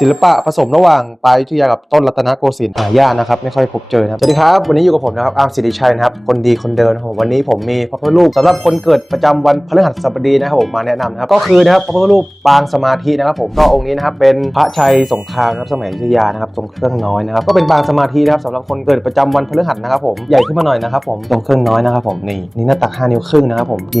ศิลปะผสมระหว่างปลายยุธยากับต้นรัตนโกสินทร์หายากนะครับไม่ค่อยพบเจอนะครับสวัสดีครับ วันนี้อยู่กับผมนะครับอาร์มสิริชัยนะครับคนดีคนเดินนะครับผมวันนี้ผมมีพระพุทธรูปสำหรับคนเกิดประจำวันพฤหัสบดีนะครับผมมาแนะนำนะครับก็คือนะครับพระพุทธรูปปางสมาธินะครับผมก็องค์นี้นะครับเป็นพระชัยสงครามนะครับสมัยอยุธยานะครับทรงเครื่องน้อยนะครับก็เป็นปางสมาธินะครับสำหรับคนเกิดประจำวันพฤหัสนะครับผมใหญ่ขึ้นมาหน่อยนะครับผมทรงเครื่องน้อยนะครับผมนี่นี่หน้าตัก 5 นิ้วครึ่งนะครับผมดิ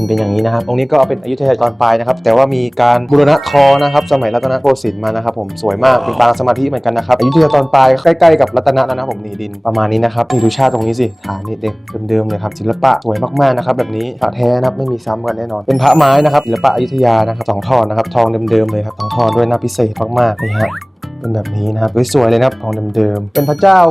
นเป็นอย่างนี้นะครับองค์นี้ก็เป็นอยุธยาตอนปลายนะครับแต่ว่ามีการบูรณะทอนะครับสมัยรัตนโกสินทร์มานะครับผมสวยมากเป็นปางสมาธิเหมือนกันนะครับอยุธยาตอนปลายใกล้ๆกับรัตนะแล้วนะผมนี่ดินประมาณนี้นะครับนี่ดูชาติตรงนี้สิฐานนี่เด็กเดิมๆเลยครับศิลปะสวยมากๆนะครับแบบนี้พระแท้นะครับไม่มีซ้ำกันแน่นอน เป็นพระไม้นะครับศิลปะอยุธยานะครับสองทอนนะครับทองเดิมๆเลยครับสองทอนด้วยหน้าพิเศษมากๆนี่ฮะ เป็นแบบนี้นะครับสวยๆเลยนะครับทองเดิมๆเป็นพระเจ้า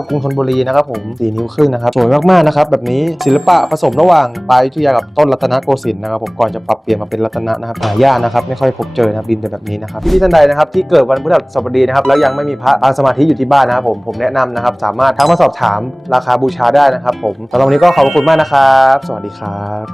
กรุงธนบุรีนะครับผมสีนิ้วครึ่งนะครับสวยมากๆนะครับแบบนี้ศิลปะผสมระหว่างปลายยุยากับต้นรัตนโกสินทร์นะครับผมก่อนจะปรับเปลี่ยนมาเป็นรัตนะนะครับหายากนะครับไม่ค่อยพบเจอนะครับดินเป็นแบบนี้นะครับพี่ท่านใดนะครับที่เกิดวันพฤหัสบดีนะครับแล้วยังไม่มีพระปางสมาธิอยู่ที่บ้านนะครับผมผมแนะนำนะครับสามารถทักมาสอบถามราคาบูชาได้นะครับผมสำหรับวันนี้ก็ขอบคุณมากนะครับ สวัสดีครับ